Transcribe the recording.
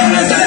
Yeah.